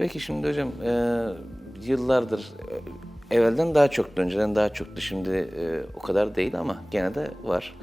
Peki şimdi hocam e, yıllardır e, evvelden daha çoktu, önceden daha çoktu. Şimdi e, o kadar değil ama gene de var.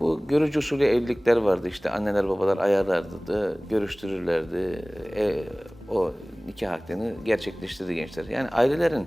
Bu görücü usulü evlilikler vardı işte anneler babalar ayarlardı da görüştürürlerdi. E, o nikah akdini gerçekleştirdi gençler. Yani ailelerin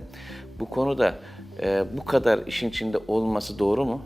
bu konuda e, bu kadar işin içinde olması doğru mu?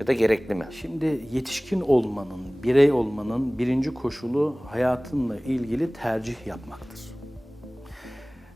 Ya da gerekli mi? Şimdi yetişkin olmanın, birey olmanın birinci koşulu hayatınla ilgili tercih yapmaktır.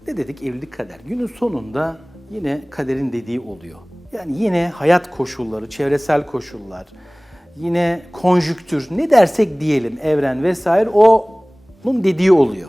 Ne dedik? Evlilik kader. Günün sonunda yine kaderin dediği oluyor. Yani yine hayat koşulları, çevresel koşullar, yine konjüktür, ne dersek diyelim, evren vesaire onun dediği oluyor.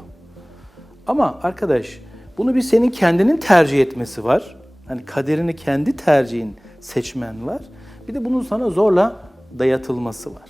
Ama arkadaş bunu bir senin kendinin tercih etmesi var. Hani kaderini kendi tercihin seçmen var. Bir de bunun sana zorla dayatılması var.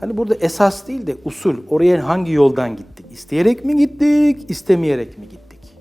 Hani burada esas değil de usul. Oraya hangi yoldan gittik? İsteyerek mi gittik, istemeyerek mi gittik?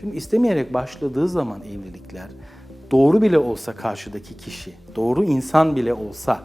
Şimdi istemeyerek başladığı zaman evlilikler doğru bile olsa karşıdaki kişi, doğru insan bile olsa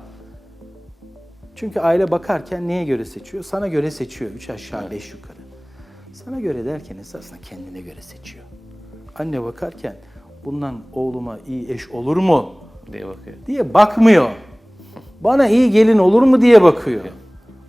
çünkü aile bakarken neye göre seçiyor? Sana göre seçiyor. Üç aşağı beş yukarı. Sana göre derken esasında kendine göre seçiyor. Anne bakarken bundan oğluma iyi eş olur mu diye bakıyor. diye bakmıyor. Bana iyi gelin olur mu diye bakıyor.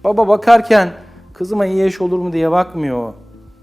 Baba bakarken kızıma iyi eş olur mu diye bakmıyor.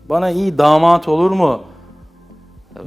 Bana iyi damat olur mu?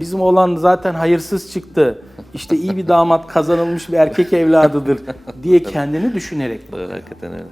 Bizim oğlan zaten hayırsız çıktı. İşte iyi bir damat kazanılmış bir erkek evladıdır diye kendini düşünerek Doğru, hakikaten öyle.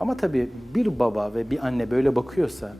ama tabii bir baba ve bir anne böyle bakıyorsa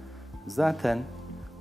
zaten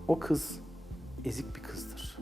o kız ezik bir kızdır.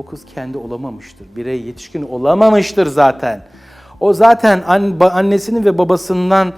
O kız kendi olamamıştır. Birey yetişkin olamamıştır zaten. O zaten annesinin ve babasından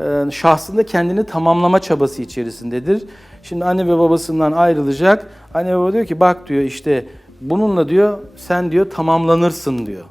e, şahsında kendini tamamlama çabası içerisindedir. Şimdi anne ve babasından ayrılacak. Anne ve baba diyor ki bak diyor işte bununla diyor sen diyor tamamlanırsın diyor.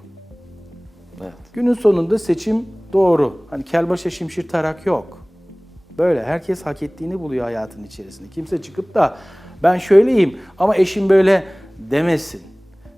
Evet. Günün sonunda seçim doğru. Hani kel başa şimşir tarak yok. Böyle herkes hak ettiğini buluyor hayatın içerisinde. Kimse çıkıp da ben şöyleyim ama eşim böyle demesin.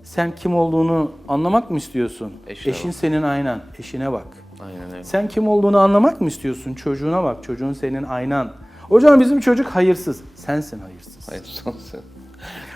Sen kim olduğunu anlamak mı istiyorsun? Eşine Eşin bak. senin aynan. Eşine bak. Aynen öyle. Sen kim olduğunu anlamak mı istiyorsun? Çocuğuna bak. Çocuğun senin aynan. Hocam bizim çocuk hayırsız. Sensin hayırsız. Hayır, son sen.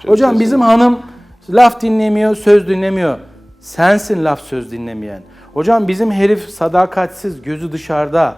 Çok Hocam sözlü. bizim hanım laf dinlemiyor, söz dinlemiyor. Sensin laf söz dinlemeyen. Hocam bizim herif sadakatsiz, gözü dışarıda.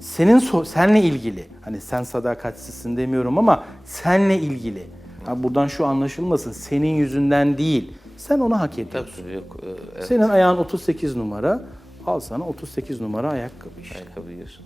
Senin so- senle ilgili. Hani sen sadakatsizsin demiyorum ama senle ilgili. Ha buradan şu anlaşılmasın. Senin yüzünden değil. Sen onu hak ediyorsun. tabii yok. e, Evet. Senin ayağın 38 numara. Al sana 38 numara ayakkabı işte. Ayakkabı giyiyorsun.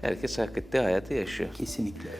Herkes hak ettiği hayatı yaşıyor. Kesinlikle öyle.